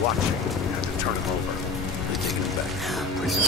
watching. We had to turn him over. They're taking him back. Prison.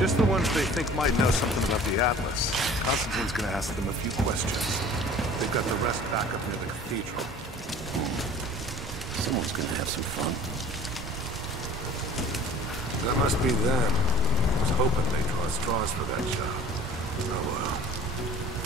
Just the ones they think might know something about the Atlas. Constantine's gonna ask them a few questions. They've got the rest back up near the cathedral. Someone's gonna have some fun. That must be them. I was hoping they'd draw straws for that job. Oh well.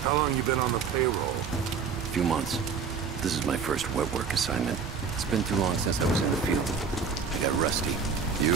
How long you been on the payroll? A few months. This is my first wet work assignment. It's been too long since I was in the field. I got rusty. You?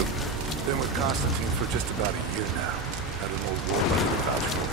Been with Constantine for just about a year now. Had an old war to vouch for.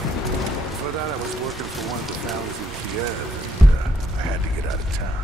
Before that, I was working for one of the families in Kiev, and uh, I had to get out of town.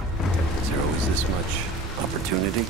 Is there always this much opportunity?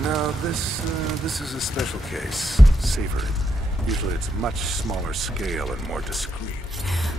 No, this, uh, this is a special case. Savor it. Usually it's much smaller scale and more discreet.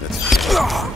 That's... I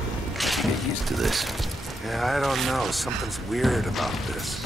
get used to this. Yeah, I don't know. Something's weird about this.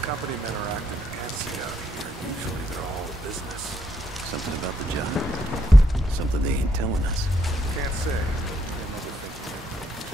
The company men are acting antsy out here. Usually they're all business. Something about the job. Something they ain't telling us. Can't say. Can't never think of it.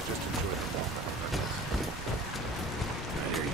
Just enjoy the moment. I hear you.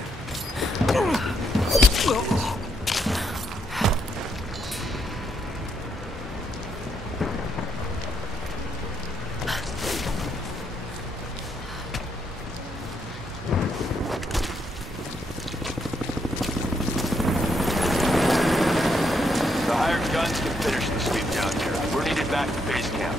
The hired guns can finish the sweep down here. We're needed back to base camp.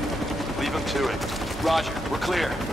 Leave them to it. Roger, we're clear.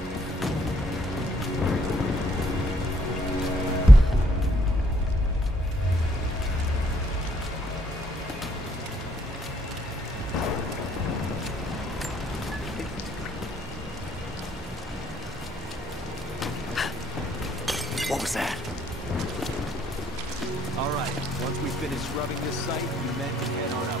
All right, once we finish scrubbing this site, you men can head on up.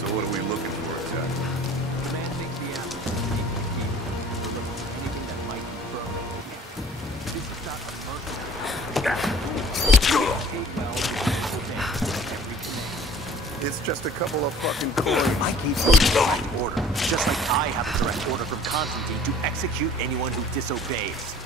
So what are we looking for exactly? The man thinks the apple is deep in the key. We're looking for anything that might be burning. This is not a murder. Take well, every command. It's just a couple of fucking coins. I gave you a direct order, just like I have a direct order from Constantine to execute anyone who disobeys.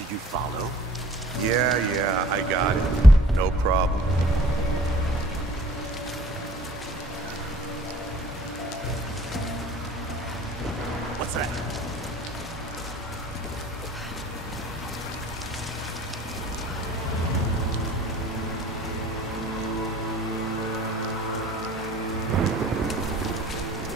Do you follow? Yeah, yeah, I got it. No problem. What's that?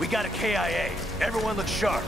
We got a KIA. Everyone look sharp.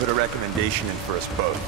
Put a recommendation in for us both.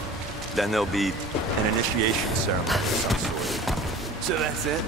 Then there'll be an initiation ceremony of some sort. So that's it?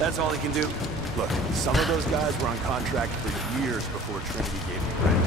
That's all he can do? Look, some of those guys were on contract for years before Trinity gave them credit.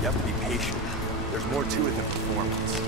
You have to be patient. There's more to it than performance.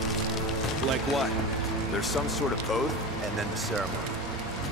Like what? There's some sort of oath, and then the ceremony.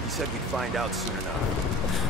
He said we'd find out soon enough.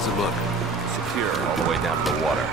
How's it look? Secure all the way down to the water.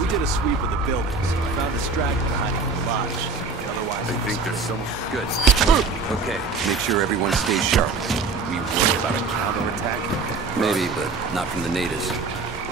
We did a sweep of the buildings. Found a straggler hiding in the lodge. Another Otherwise, they think there's someone... Good. Okay, make sure everyone stays sharp. We worry about a counterattack? Maybe, but not from the natives.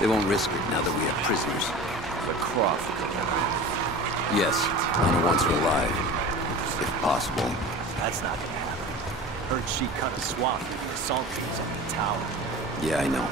They won't risk it now that we have prisoners. The Croft. Yes, Anna wants her alive. If possible. That's not gonna happen. Heard she cut a swath through the assault teams on the tower. Yeah, I know.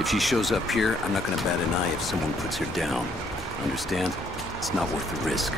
If she shows up here, I'm not gonna bat an eye if someone puts her down. Understand? It's not worth the risk.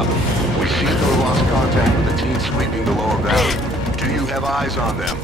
Up. We seem to have lost contact with the team sweeping the lower valley. Do you have eyes on them?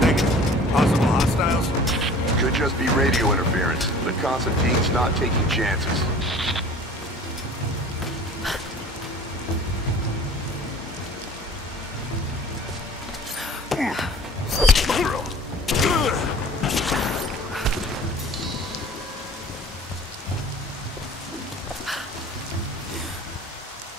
Negative. Possible hostiles? Could just be radio interference. The Constantine's not taking chances.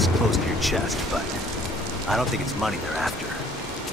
This close to your chest, but I don't think it's money they're after.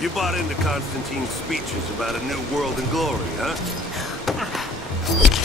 You bought into Constantine's speeches about a new world and glory, huh?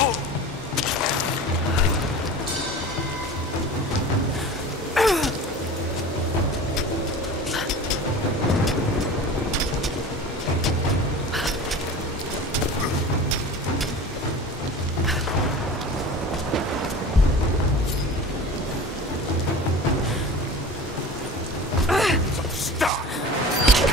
Oh!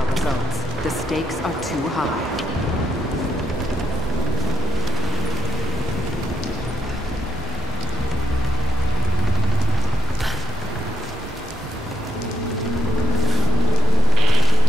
The stakes are too high.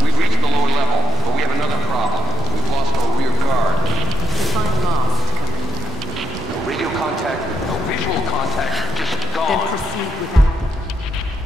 we've reached the lower level, but we have another problem. We've lost our rear guard. Define lost, Commander. No radio contact, no visual contact, just Then gone. proceed without...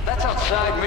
That's outside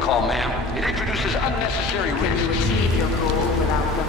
protocol, ma'am. It introduces unnecessary risks. achieve your goal without them?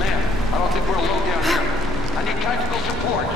Ma'am, I don't think we're alone down here. I need tactical support.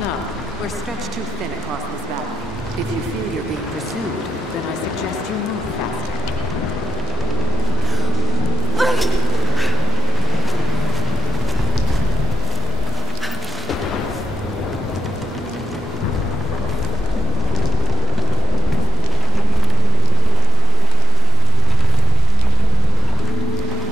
No. We're stretched too thin across this valley. If you feel you're being pursued, then I suggest you move faster.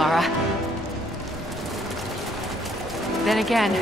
Lara. Then again,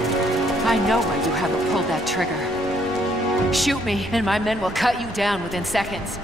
I know why you haven't pulled that trigger. Shoot me, and my men will cut you down within seconds.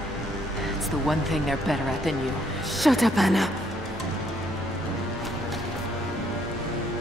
It's the one thing they're better at than you. Shut up, Anna.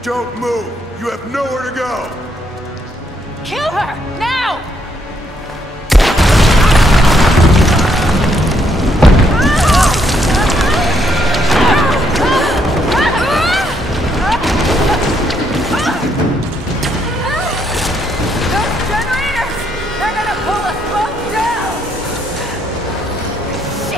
Don't move! You have nowhere to go! Kill her! Now!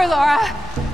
Offer, Lara,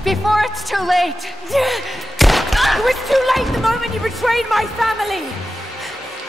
before it's too late. It was too late the moment you betrayed my family!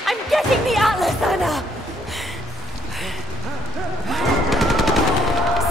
I'm getting the Atlas, Anna!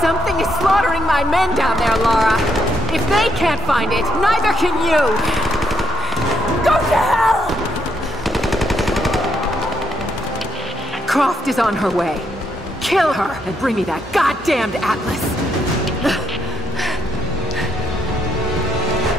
Something is slaughtering my men down there, Lara. If they can't find it, neither can you. Go to hell! Croft is on her way. Kill her and bring me that goddamned Atlas.